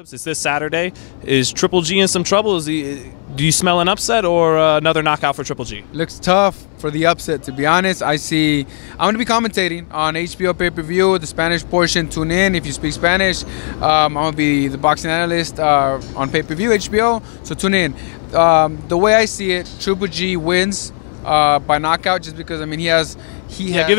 It's this Saturday. Is Triple G in some trouble? Is he? Do you smell an upset or uh, another knockout for Triple G? Looks tough for the upset. To be honest, I see. I'm going to be commentating on HBO pay per view, the Spanish portion. Tune in if you speak Spanish. Um, I'm going to be the boxing analyst uh, on pay per view HBO. So tune in. Um, the way I see it, Triple G wins uh, by knockout, just because I mean he has he Yeah, has, give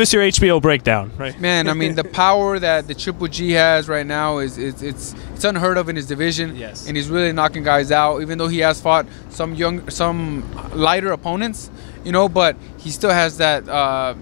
us your HBO breakdown. Right. Man, I mean the power that the Triple G has right now is it's it's, it's unheard of in his division. Yes. And he's really knocking guys out, even though he has fought some young, some lighter opponents, you know. But he still has that uh,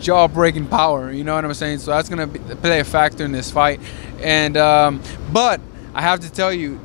jaw-breaking power. You know what I'm saying? So that's gonna be, play a factor in this fight. And um, but I have to tell you,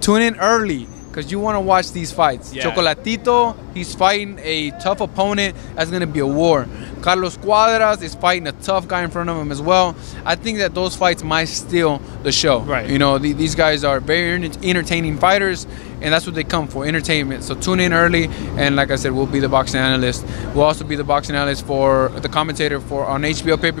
tune in early because you want to watch these fights. Yeah. Chocolatito, he's fighting a tough opponent. That's going to be a war. Carlos Cuadras is fighting a tough guy in front of him as well. I think that those fights might steal the show. Right. You know, the, these guys are very entertaining fighters, and that's what they come for entertainment. So tune in early, and like I said, we'll be the boxing analyst. We'll also be the boxing analyst for the commentator for on HBO pay per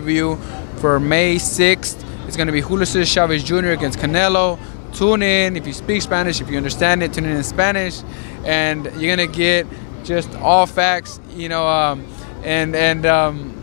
view for May 6th. It's going to be Julio Cesar Chavez Jr. against Canelo. Tune in if you speak Spanish, if you understand it, tune in in Spanish, and you're gonna get just all facts, you know, um, and and um,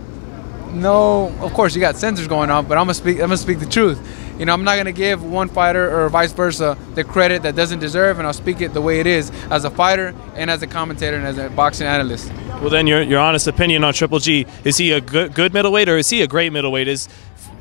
no, of course you got censors going on, but I'm gonna speak. I'm gonna speak the truth. You know, I'm not gonna give one fighter or vice versa the credit that doesn't deserve, and I'll speak it the way it is as a fighter and as a commentator and as a boxing analyst. Well, then your your honest opinion on Triple G is he a good good middleweight or is he a great middleweight? Is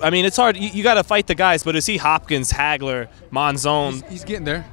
I mean, it's hard. You, you got to fight the guys, but is he Hopkins, Hagler, Monzon? He's getting there.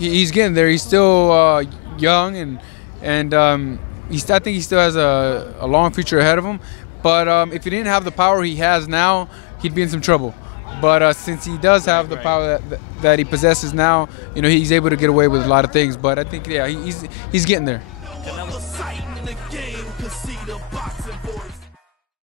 He, he's getting there. He's still uh, young and and um, he's. I think he still has a, a long future ahead of him. But um, if he didn't have the power he has now, he'd be in some trouble. But uh, since he does have the power that, that he possesses now, you know he's able to get away with a lot of things. But I think yeah, he- he's he's getting there.